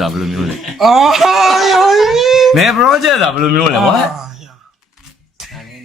ဒါဘယ်လိုမျိုးလဲအာယာမဲ project ဒါဘယ်လိုမျိုးလဲ what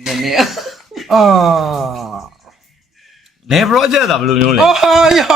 နည်းနည်းအာမဲ project ဒါဘယ်လိုမျိုးလဲအာယာ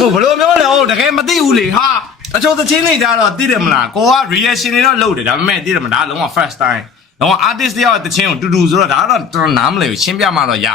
ဟိုဘယ်လိုမျိုးလဲဟိုတကယ်မသိဘူးလေဟာအချို့သချင်းတွေကြတော့သိတယ်မလားကိုက reaction တွေတော့လုပ်တယ်ဒါပေမဲ့သိတယ်မလားလုံးဝ first time လုံးဝ artist တယောက်ရဲ့သချင်းကိုတူတူဆိုတော့ဒါကတော့တော်တော်နားမလည်ဘူးရှင်းပြမှတော့ရ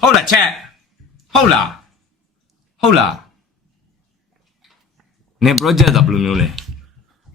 ဟုတ်လားချက်ဟုတ်လားဟုတ်လားနေ project ဒါဘယ်လိုမျိုးလဲ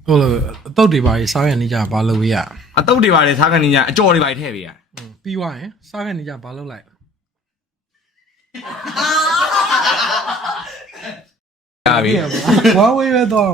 ဟိုလိုအတုတ်တွေပါရေးစားရနေကြဘာလုပ်ရအတုတ်တွေပါလေထားကနေညာအကြော်တွေပါထည့်ပေးရပြီးသွားရင်စားရနေကြဘာလုပ်လိုက်ရပြီဝါဝေးပဲတော့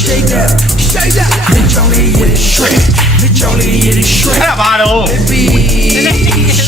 Shake that, shake that. Bitch only hit it shred. Bitch only hit it shred. အဲ့ဒါဘာတော့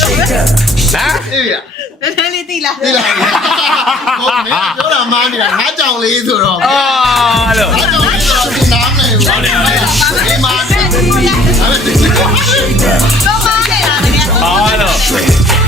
Shake that. ဟမ်အေးရ နည်းနည်းလေးတိလာဒီလားကိုမင်းပြောတာမှန်းနေတာငါကြောင်လေးဆိုတော့အာလို့ငါကြောင်လေးဆိုတော့ဒီနားမလဲဘူးဟုတ်တယ်ဒီမှာအဲ့ဒါဒီ Shake that. တော့ပါနေတာတကယ်အာလို့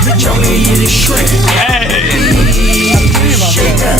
Bitch only hit it shred. ဟေး Shake that.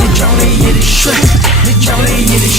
Bitch only hit it shred. Bitch only hit it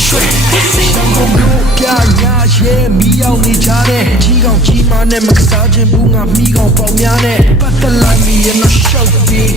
shred. ပြညာရဲ့မီအောင်နေကြတဲ့ကြီးကောင်ကြီးမနဲ့မကစားခြင်းဘူးငါမိကောင်ပေါင်များနဲ့ပတ်သက်လိုက်မီရမရှုပ်ပြီး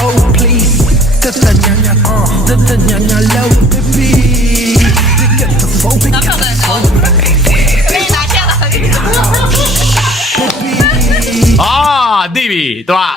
Oh please တတညာညာအော်တတညာညာ low baby pick up the phone pick up the phone ပြေးလာချက်လာပြီအာသိပြီတော့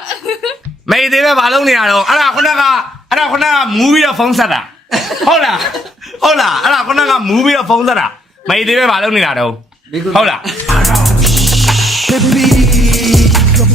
မေးသေးပဲဘာလုပ်နေရတော့အဲ့ဒါခုနကအဲ့ဒါခုနကမူးပြီးတော့ဖုန်းဆက်တာဟုတ်လားဟုတ်လားအဲ့ဒါခုနကမူးပြီးတော့ဖုန်းဆက်တာမေးသေးပဲဘာလုပ်နေတာတော့ဟုတ်လား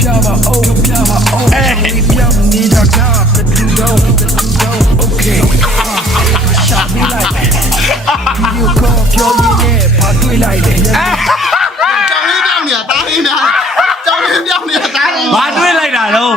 ပြပါအောင်ကပြပါအောင် Hey. ပြမနေတာကတတူတော့တတူတော့ okay ရှာပြီးလိုက် video call ပြောရင်းနဲ့ပါတွေ့လိုက်တယ်ကြောင်လေးပြောင်းနေတာတားလေးများကြောင်လေးပြောင်းနေတာတားလေးဘာတွေးလိုက်တာတော့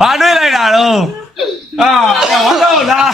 ဘာတွေးလိုက်တာတော့အာဘာလို့လား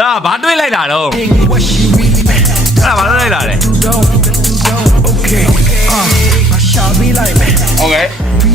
ဒါဘာတွေးလိုက်တာတော့ what she really meant အဲ့ဒါဘာ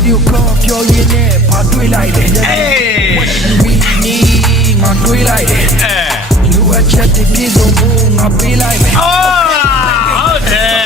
video call ပြောရင်းနဲ့ပါတွေ့လိုက်တယ် အေး we need ငါတွေ့လိုက်တယ် အဲ လူအချက်တပြေဆုံးဖို့ငါပေးလိုက်မယ် အော်ဟုတ်တယ်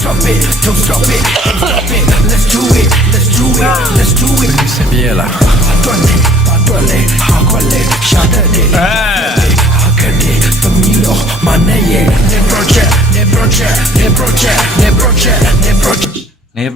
Stop it, don't stop it, don't stop it. Let's do it, let's do it, let's do it. စင်ပြေလား တွ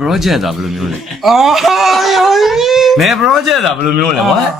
project ဒါဘယ်လိုမျိုးလဲအာယာနေ project ဒါဘယ်လိုမျိုးလဲ what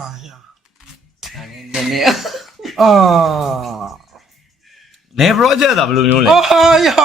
နည်းနည်းအာနေ project ဒါဘယ်လိုမျိုးလဲအာယာ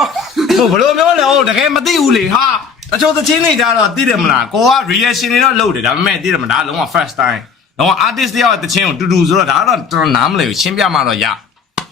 ဟိုဘယ်လိုမျိုးလဲဟိုတကယ်မသိဘူးလေဟာအချို့သချင်းတွေကြတော့သိတယ်မလားကိုက reaction တွေတော့လုပ်တယ်ဒါပေမဲ့သိတယ်မလားလုံးဝ first time လုံးဝ artist တယောက်ရဲ့သချင်းကိုတူတူဆိုတော့ဒါကတော့တော်တော်နားမလည်ဘူးရှင်းပြမှတော့ရ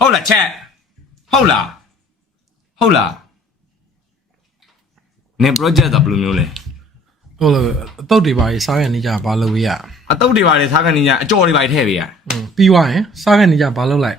ဟုတ်လားချက်ဟုတ်လားဟုတ်လား နင် project တာဘယ်လိုမျိုးလဲဟိုလိုအတုတ်တွေပါရေးစားကန်နေကြဘာလုပ်ရရအတုပ်တွေပါလေစားကနေညာအကြော်တွေပါလေထည့်ပေးရဟွန်းပြီးွားရင်စားကန်နေကြဘာလုပ်လိုက်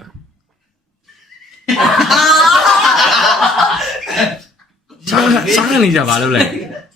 စားကစားကနေညာဘာလုပ်လဲ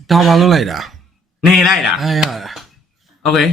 ဒါဘာလုပ်လိုက်တာနေလိုက်လား အဲရတာ okay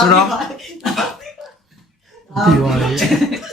ဆိုတော့ပြီးွားရင်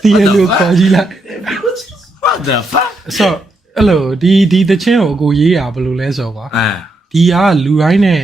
တီးရလို့ခေါ်ကြည့်လိုက် what the fuck ဆိုတော့ အဲ့လိုဒီဒီတချင်းကိုအကိုရေးရဘယ်လိုလဲဆိုတော့ကွာ အာ ဒီကလူတိုင်းနဲ့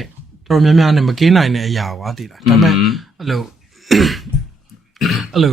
တော်တော်များများနဲ့မကင်းနိုင်တဲ့အရာကွာသိလားဒါပေမဲ့ อืม အဲ့လိုအဲ့လို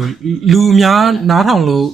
လူအများနားထောင်လို့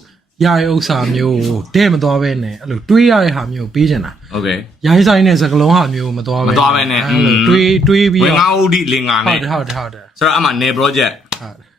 ရရဲ့ဥစ္စာမျိုးကိုတဲ့မသွားပဲနဲ့အဲ့လိုတွေးရတဲ့ဟာမျိုးကိုပေးချင်တာ โอเค ရိုင်းဆိုင်တဲ့စကလုံးဟာမျိုးကိုမသွားပဲ မသွားဘဲနဲ့ အဲ့လို อืม တွေးတွေးပြီး ဝင် တော့ ငါဥဒိလင်္ကာ ဟု နဲ့ တ်တယ်ဟုတ်တယ်ဟုတ်တယ် ဆိုတော့အမှနေ project ဟုတ်တယ်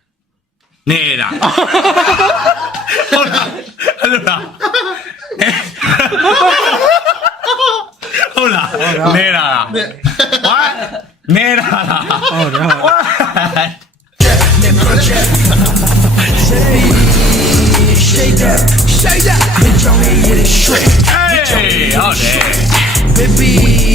နေတာ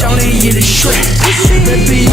bitch only hit it shred baby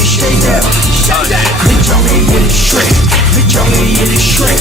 shake that shake that bitch only hit it shred bitch only hit it shred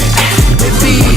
baby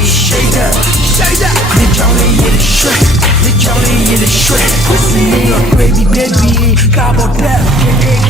shake that shake that bitch only hit it shred bitch only လေးရတဲ့ရွှဲ Pussy in your crazy baby ကာဘော်တက်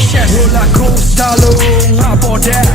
Shit roller coaster လုံးငါပေါ်တက်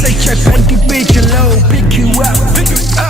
စိတ်ချက်ဖန်တီးပေးချင်လို့ pick you up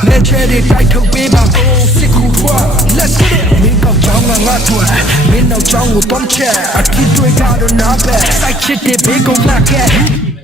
လက်ချက်တွေတိုက်ထုတ်ပေးပါဦးစစ်ကူထွား Let's get it မင်းကောက်ချောင်းကငါထွားမင်းနောက်ချောင်းကိုတော့ချက်အထီးတွေကတော့နားပဲစိုက်ချစ်တဲ့ဘေးကုန်လာခဲ့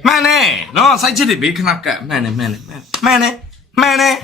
မှန်တယ်နော်စိုက်ချစ်တွေဘေးခဏကပ်မှန်တယ်မှန်တယ်မှန်တယ်မှန်တယ်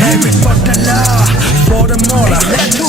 Harry Potter la for the mola let's go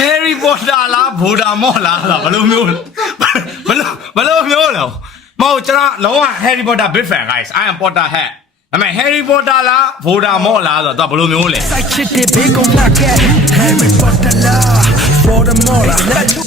Harry Potter လားဗိုဒါမော့လားလားဘယ်လိုမျိုးလဲဘယ်လိုဘယ်လိုမျိုးလဲမဟုတ်ကျွန်တော်လုံးဝ Harry Potter big fan guys I am Potter hat အမေ Harry Potter လားဗိုဒါမော့လားဆိုတော့ဘယ်လိုမျိုးလဲစိုက်ချစ်တဲ့ဘေးကုန်လာခဲ့ Harry Potter la for the mola let's go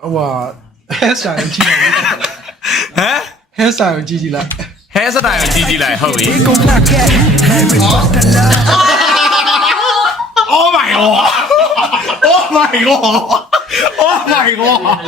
ဟိုဟာ hair style ကြည့်လိုက်ဟမ် hair style ကြည့်ကြည့်လိုက် hair style ကိုကြည့်ကြည့်လိုက်ဟုတ်ပြီဘေးကုန်လာခဲ့ Harry Potter la Oh my god Oh my god Oh my god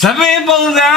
စပင်းပုံစံ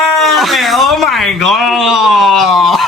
ပဲ Oh my god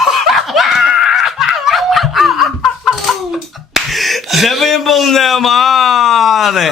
စပင်းပုံစံမှာတဲ့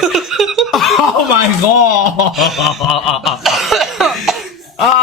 Oh my god အာ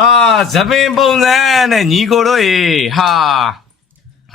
အာစပင်းပုံစံနဲ့ညီကိုတို့ရေဟာ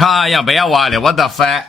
ဟာရဘယ်ရောက်သွားလဲ what the fuck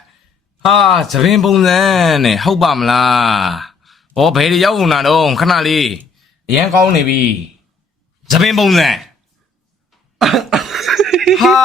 ဟာစပင်းပုံစံနဲ့ဟုတ်ပါမလားဟောဘယ်တွေရောက်ကုန်တာတော့ခဏလေး အရန်ကောင်းနေပြီစပင်းပုံစံဟာ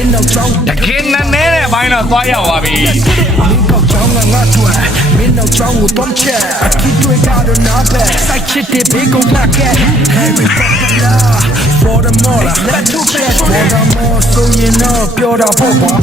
in the zone တကယ်နဲ့နဲတဲ့အပိုင်းတော့သွားရောက်သွားပြီမင်းကောက်ချောင်းကငါထွားမင်းနောက်ချောင်းကိုတော့ချက်အထီးတွေကတော့နားပဲစိုက်ချစ်တဲ့ဘေးကုန်လာခဲ့ Harry Potter la for the mola let's go for the more ဆိုရင်တော့ပြောတာပေါ့ကွာ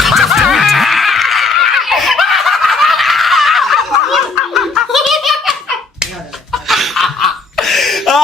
အာ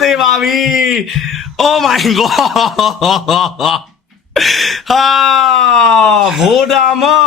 သိပါပြီ Oh my god ဟာဗိုဒါမော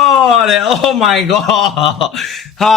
တဲ့ Oh my god ဟာ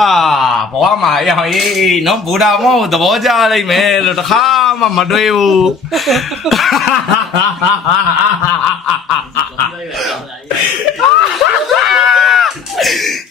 ဘဝမှာရအောင်ရေးနော်ဗိုဒါမောကိုသဘောကျလိုက်မယ်လို့တခါမှမတွေးဘူး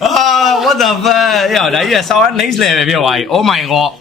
အာ what the fuck ရဒါကြီးကဆောင်း next level ပြောသွားပြီ Oh my god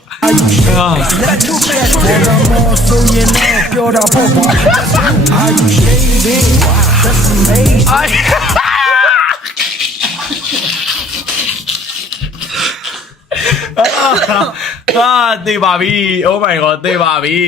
အာတေးပါပြီ Oh my god တေးပါပြီ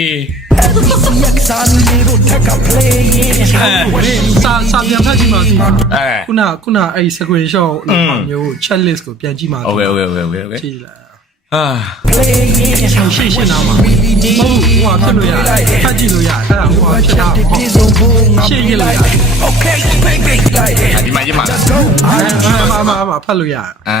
စာစာပြန်ဖတ်ကြည့်ပါစီအဲခုနခုနအဲ့ဒီ screenshot လိုမျိုး checklist ကိုပြန်ကြည့်ပါစီ Okay okay okay okay ကြည့်လား က်အာ playing ရှင်းရှင်းနာမှာမဟုတ်ဘူးဟိုဟာဖြစ်လို့ရတယ်ဖတ်ကြည့်လို့ရတယ်အဲ့ဒါဟိုဟာဖြစ်တာဒီဆုံးဖို့ငါရှင်းရလို့ရတယ် Okay baby like it ဒီမှာဒီမှာ Let's go အာမမမဖတ်လို့ရတယ်အာ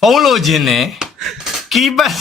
ဖုန်းလိုချင်တယ်ကီးပတ်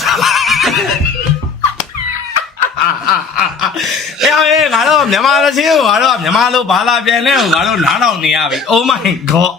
အေးအေးငါတို့မြန်မာလူချင်းကိုငါတို့မြန်မာလူဘာလာပြန်လဲကိုငါတို့နားထောင်နေရပြီ Oh my god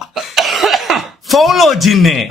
ဖုန်းလိုချင်တယ်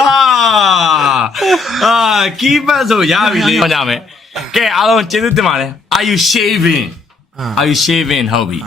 အာအာကီးပတ်ဆိုရပြီလေဟောကြမယ်ကဲအားလုံးကျေးဇူးတင်ပါတယ် Are you shaving Are you shaving ဟုတ်ပြီ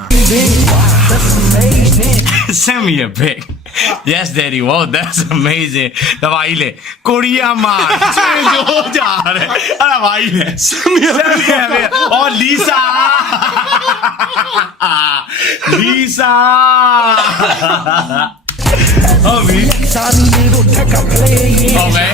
That's amazing Send me a pic. Yes, daddy. Wow, that's amazing. ဒါပါကြီးလေကိုရီးယားမှာချွေကြိုးကြတယ်အဲ့ဒါပါကြီးလေ Send me a pic. Oh, Lisa. Lisa. ဟုတ်ပြီ စာနီလေးတို့ထက်က playing ဟုတ်ပဲ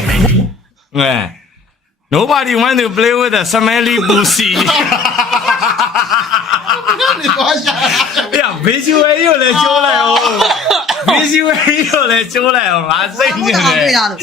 ငဲ Nobody want to play with a smelly pussy. 你多想。 ။呀，visual 又来揪来哦，visual 又来揪来哦，俺谁 ဘု 呢 ရားတွေ့？ရလို့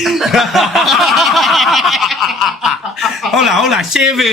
ဟုတ်လားဟုတ်လားရှေးပြီ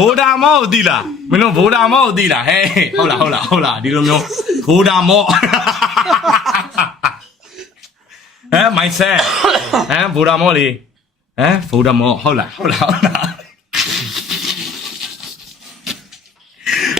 ဗိုလ်ဒါမောအဲ့ကြောင့်ဗိုလ်ဒါမောဗိုလ်ဒါမောကိုသိလားမင်းတို့ဗိုလ်ဒါမောကိုသိလားဟဲ့ဟုတ်လားဟုတ်လားဟုတ်လားဒီလိုမျိုးဗိုလ်ဒါမောဟမ်မိုင်ဆန်ဟမ်ဗိုလ်ဒါမောလေဟမ်ဗိုလ်ဒါမောဟုတ်လားဟုတ်လားဟုတ်လား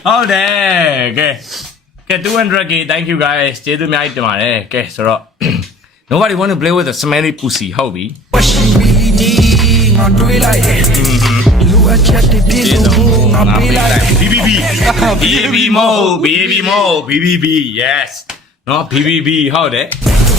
ဟုတ်တယ်ကဲကဲ 200k thank you guys ကျေးဇူးအများကြီးတင်ပါတယ်ကဲဆိုတော့ nobody want to play with a smelly pussy ဟုတ်ပြီ What she really need ငါတွေးလိုက်တယ် လူအချက်တွေပြည့်စုံဖို့ငါပေးလိုက်တယ် BBB BBB mode BBB mode BBB yes နော် BBB ဟုတ်တယ်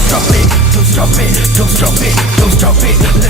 Stop it don't stop it don't stop it don't stop it let's do it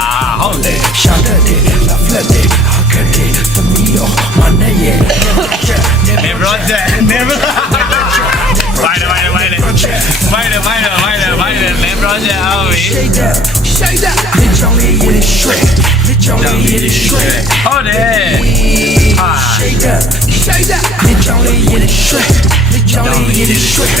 shake that shake that 你ကြောင့်လေးရဲ့ shred 你ကြောင့်လေးရဲ့ shred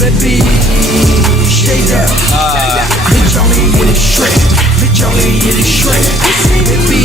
baby shake that shake that 你ကြောင့်လေးရဲ့ shred 你ကြောင့်လေးရဲ့ shred baby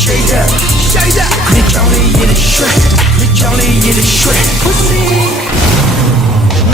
shake that shake that 你ကြောင့်လေးရဲ့ shred 你ကြောင့်လေးရဲ့ shred pussy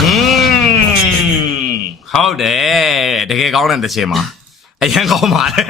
อืมဟုတ်တယ်တကယ်ကောင်းတဲ့တစ်ချိန်မှာ အရင်ကောင်းပါတယ်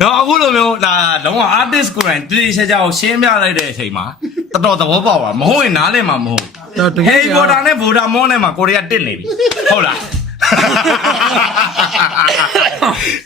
နော်အခုလိုမျိုးဒါလုံးဝ artist ကိုယ်တိုင်တည်ချက်ကြောင်ရှင်းပြလိုက်တဲ့အချိန်မှာတော်တော်သဘောပေါက်ပါမဟုတ်ရင်နားလည်မှာမဟုတ်တော့တကယ်ဟေးဘော်ဒါနဲ့ဗိုဒါမောနဲ့မှာကိုရီးယားတစ်နေပြီဟုတ်လား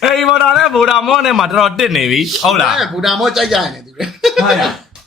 ဟေးဘော်ဒါနဲ့ဗိုဒါမောနဲ့မှာတော်တော်တစ်နေပြီဟုတ်လားအဲဘူတာမောကြိုက်ကြရင်သူတွေဟာရ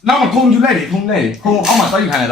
နောက်မှခုံယူလိုက်လေခုံလိုက်လေခုံအောက်မှာတောက်ယူခံရ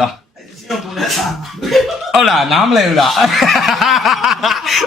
တော့ဟုတ်လားနားမလဲဘူးလား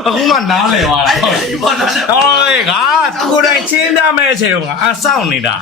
အခုမှနားလဲသွားတာဟုတ်ဟောကကိုယ်တိုင်ချင်းပြမဲ့အချိန်ကအဆောက်နေတာ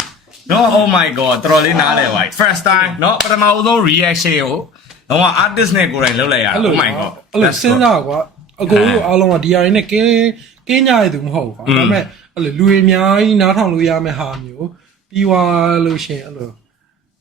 နော် oh my god တော်တော်လေးနားလဲသွားပြီ first time နော်ပထမဦးဆုံး reaction ကိုတော့ artist နဲ့ကိုယ်တိုင်လုပ်လိုက်ရအဲ့လို oh my god အဲ့လိုစဉ်းစားကွာအကိုတို့အားလုံးကဒီအရင်နဲ့ကင်းကင်းကြရသူမဟုတ်ဘူးကွာဒါပေမဲ့အဲ့လိုလူတွေအများကြီးနားထောင်လို့ရမယ့်ဟာမျိုးပြီးသွားလို့ရှိရင်အဲ့လို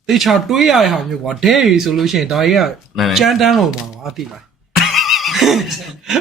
တေချာတွေးရတဲ့ဟာမျိုးကွာဒဲရီဆိုလို့ရှိရင်ဒါကြီးကကြမ်းတမ်းလို့ပါကွာအတိလိုက်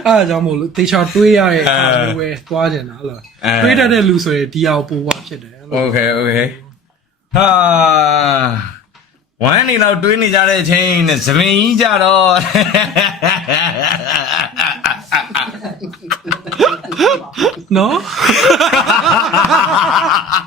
အဲ့ဒါကြောင့်မို့လို့တေချာတွေးရတဲ့ဟာမျိုးပဲသွားကြတာအဲ့လိုတွေးတတ်တဲ့လူဆိုရင်ဒီအောင်ပို့သွားဖြစ်တယ်အဲ့လို okay okay ဟာဝမ်းနေတော့တွေးနေကြတဲ့အချိန်နဲ့သပင်ကြီးကြတော့နော်အဲ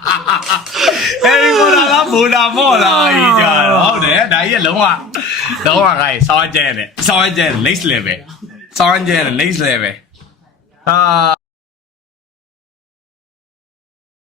ဒီ ဘောလာကဘူတာမော့လာကြီးကြတော့ဟုတ်တယ်ဒါကြီးကလုံးဝလုံးဝခိုင်းစောင်းကျဲတယ်စောင်းကျဲ next level စောင်းကျဲ next level ဟာ